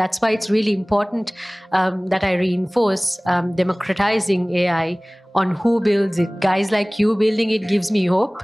That's why it's really important um, that I reinforce um, democratizing AI on who builds it. Guys like you building it gives me hope.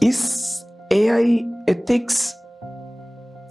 Is AI ethics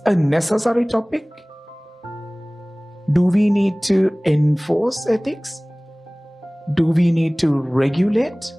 a necessary topic? Do we need to enforce ethics? Do we need to regulate?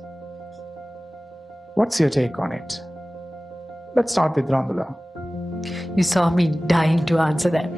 What's your take on it? Let's start with Randhula. You saw me dying to answer that.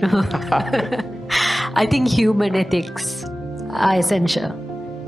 I think human ethics are essential.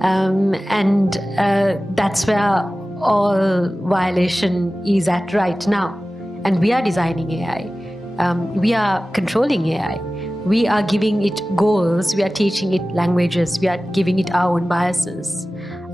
Um, and uh, that's where all violation is at right now. And we are designing AI. Um, we are controlling AI we are giving it goals, we are teaching it languages, we are giving it our own biases.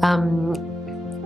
Um,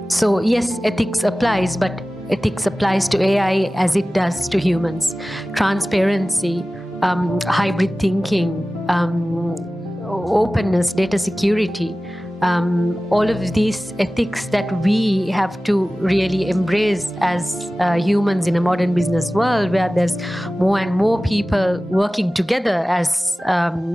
so, yes, ethics applies, but ethics applies to AI as it does to humans. Transparency, um, hybrid thinking, um, openness, data security um, all of these ethics that we have to really embrace as uh, humans in a modern business world where there's more and more people working together as um,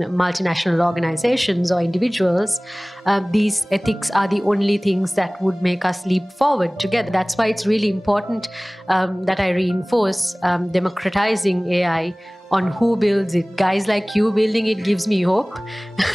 multinational organizations or individuals uh, these ethics are the only things that would make us leap forward together. That's why it's really important um, that i reinforce um, democratizing ai on who builds it. Guys like you building it gives me hope.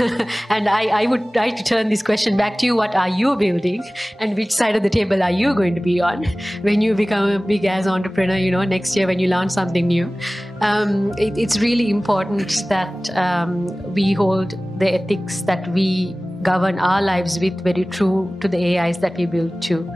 and I, I would try to turn this question back to you. What are you building? And which side of the table are you going to be on when you become a big ass entrepreneur, you know, next year when you launch something new? Um, it, it's really important that um, we hold the ethics that we govern our lives with very true to the AIs that we build too.